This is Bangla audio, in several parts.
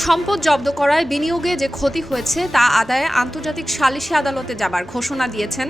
সম্পদ জব্দ করায় বিনিয়োগে যে ক্ষতি হয়েছে তা আদায়ে আন্তর্জাতিক সালিসি আদালতে যাবার ঘোষণা দিয়েছেন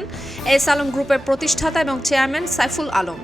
এস আলম গ্রুপের প্রতিষ্ঠাতা এবং চেয়ারম্যান সাইফুল আলম।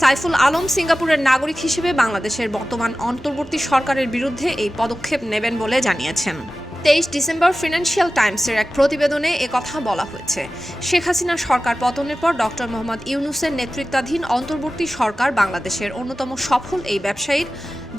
সাইফুল আলম সিঙ্গাপুরের নাগরিক হিসেবে বাংলাদেশের বর্তমান অন্তর্বর্তী সরকারের বিরুদ্ধে এই পদক্ষেপ নেবেন বলে জানিয়েছেন। তেইশ ডিসেম্বর ফিনান্সিয়াল টাইমসের এক প্রতিবেদনে কথা বলা হয়েছে। শেখ হাসিনা সরকার পতনের পর ডক্টর মোহাম্মদ ইউনুসের নেতৃত্বাধীন অন্তর্বর্তী সরকার বাংলাদেশের অন্যতম সফল এই ব্যবসায়ীর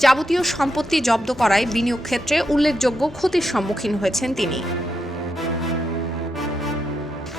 যাবতীয় সম্পত্তি জব্দ করায় বিনিয়োগ ক্ষেত্রে উল্লেখযোগ্য ক্ষতির সম্মুখীন হয়েছেন তিনি।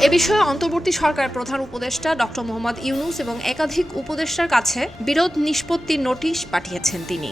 এ বিষয়ে অন্তর্বর্তী সরকার প্রধান উপদেষ্টা ডক্টর মোহাম্মদ ইউনুস এবং একাধিক উপদেষ্টার কাছে বিরোধ নিষ্পত্তির নোটিশ পাঠিয়েছেন তিনি।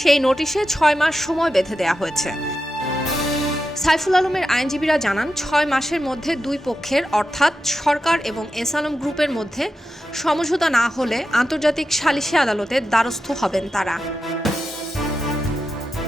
সেই নোটিশে ছয় মাস সময় বেঁধে দেওয়া হয়েছে। সাইফুল আলমের আইনজীবীরা জানান, ছয় মাসের মধ্যে দুই পক্ষের, অর্থাৎ সরকার এবং এস আলম গ্রুপের মধ্যে সমঝোতা না হলে আন্তর্জাতিক সালিসি আদালতের দ্বারস্থ হবেন তারা।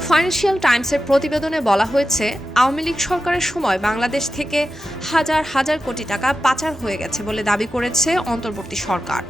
ফাইন্যান্সিয়াল টাইমসের প্রতিবেদনে বলা হয়েছে, আওয়ামী লীগ সরকারের সময় বাংলাদেশ থেকে হাজার হাজার কোটি টাকা পাচার হয়ে গেছে বলে দাবি করেছে অন্তর্বর্তী সরকার।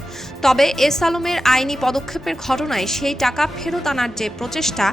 তবে এস আলমের আইনি পদক্ষেপের ঘটনায় সেই টাকা ফেরত আনার যে প্রচেষ্টা,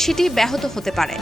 সেটি ব্যাহত হতে পারে।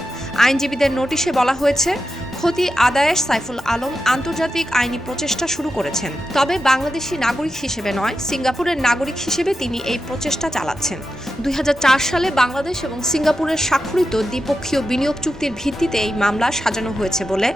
আইনজীবীদের নোটিশে বলা হয়েছে, ক্ষতি আদায়ে সাইফুল আলম আন্তর্জাতিক আইনি প্রচেষ্টা শুরু করেছেন। তবে বাংলাদেশি নাগরিক হিসেবে নয়, সিঙ্গাপুরের নাগরিক হিসেবে তিনি এই প্রচেষ্টা চালাচ্ছেন। দুই হাজার চার সালে বাংলাদেশ এবং সিঙ্গাপুরের স্বাক্ষরিত দ্বিপক্ষীয় বিনিয়োগ চুক্তির ভিত্তিতে এই মামলা সাজানো হয়েছে বলে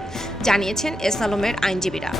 জানিয়েছেন এস আলমের আইনজীবীরা।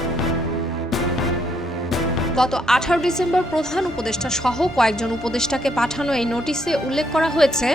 গত আঠারো ডিসেম্বর প্রধান উপদেষ্টা সহ কয়েকজন উপদেষ্টাকে পাঠানো এই নোটিশে উল্লেখ করা হয়েছে,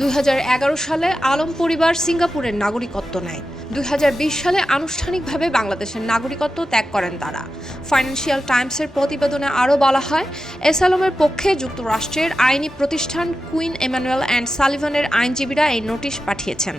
দুই হাজার এগারো সালে আলম পরিবার সিঙ্গাপুরের নাগরিকত্ব নেয়। দুই হাজার বিশ সালে আনুষ্ঠানিকভাবে বাংলাদেশের নাগরিকত্ব ত্যাগ করেন তারা। ফাইন্যান্সিয়াল টাইমসের প্রতিবেদনে আরও বলা হয়, এস আলমের পক্ষে যুক্তরাষ্ট্রের আইনি প্রতিষ্ঠান কুইন এমানুয়েল অ্যান্ড সালিভানের আইনজীবীরা এই নোটিশ পাঠিয়েছেন।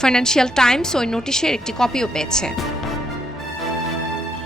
ফাইন্যান্সিয়াল টাইমস ওই নোটিশের একটি কপিও পেয়েছে।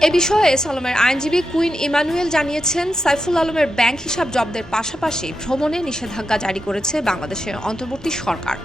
এ বিষয়ে এস আলমের আইনজীবী কুইন ইমানুয়েল জানিয়েছেন, সাইফুল আলমের ব্যাংক হিসাব জব্দের পাশাপাশি ভ্রমণে নিষেধাজ্ঞা জারি করেছে বাংলাদেশের অন্তর্বর্তী সরকার।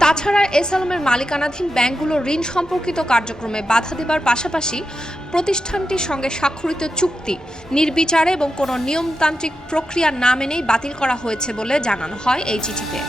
তাছাড়া এস আলমের মালিকানাধীন ব্যাংকগুলো ঋণ সম্পর্কিত কার্যক্রমে বাধা দেবার পাশাপাশি প্রতিষ্ঠানটির সঙ্গে স্বাক্ষরিত চুক্তি, নির্বিচারে এবং কোনো নিয়মতান্ত্রিক প্রক্রিয়া না মেনেই বাতিল করা হয়েছে বলে জানানো হয় এই চিঠিতে।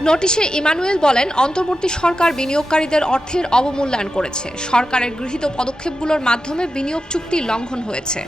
নোটিশে ইমানুয়েল বলেন, অন্তর্বর্তী সরকার বিনিয়োগকারীদের অর্থের অবমূল্যায়ন করেছে। সরকারের গৃহীত পদক্ষেপগুলোর মাধ্যমে বিনিয়োগ চুক্তি লঙ্ঘন হয়েছে।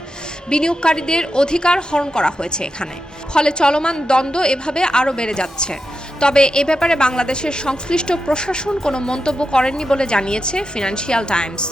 বিনিয়োগকারীদের অধিকার হরণ করা হয়েছে এখানে। ফলে চলমান দ্বন্দ্ব এভাবে আরও বেড়ে যাচ্ছে। তবে এ ব্যাপারে বাংলাদেশের সংশ্লিষ্ট প্রশাসন কোনো মন্তব্য করেননি বলে জানিয়েছে ফিনান্সিয়াল টাইমস।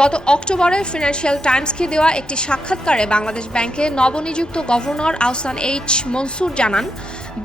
গত অক্টোবরে ফিনান্সিয়াল টাইমসকে দেওয়া একটি সাক্ষাৎকারে বাংলাদেশ ব্যাংকের নবনিযুক্ত গভর্নর আহসান এইচ মনসুর জানান,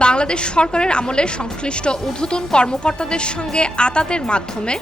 বাংলাদেশ সরকারের আমলে সংশ্লিষ্ট ঊর্ধ্বতন কর্মকর্তাদের সঙ্গে আতাতের মাধ্যমে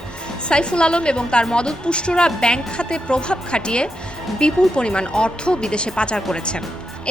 সাইফুল আলম এবং তার মদতপুষ্টরা ব্যাংক খাতে প্রভাব খাটিয়ে বিপুল পরিমাণ অর্থ বিদেশে পাচার করেছেন।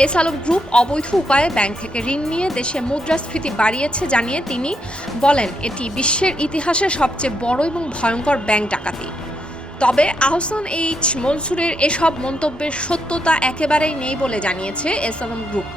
এস আলম গ্রুপ অবৈধ উপায়ে ব্যাংক থেকে ঋণ নিয়ে দেশে মুদ্রাস্ফীতি বাড়িয়েছে জানিয়ে তিনি বলেন, এটি বিশ্বের ইতিহাসে সবচেয়ে বড় এবং ভয়ঙ্কর ব্যাংক ডাকাতি। তবে আহসান এইচ মনসুরের এসব মন্তব্যের সত্যতা একেবারেই নেই বলে জানিয়েছে এস আলম গ্রুপ।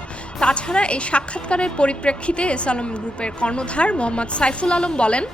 তাছাড়া এই সাক্ষাৎকারের পরিপ্রেক্ষিতে এস আলম গ্রুপের কর্ণধার মোহাম্মদ সাইফুল আলম বলেন,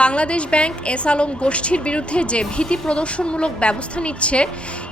বাংলাদেশ ব্যাংক এস আলম গোষ্ঠীর বিরুদ্ধে যে ভীতি প্রদর্শনমূলক ব্যবস্থা নিচ্ছে,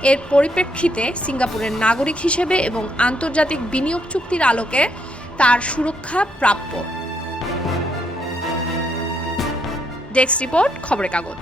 এর পরিপ্রেক্ষিতে সিঙ্গাপুরের নাগরিক হিসেবে এবং আন্তর্জাতিক বিনিয়োগ চুক্তির আলোকে তার সুরক্ষা প্রাপ্য। ডেস্ক রিপোর্ট, খবরের কাগজ।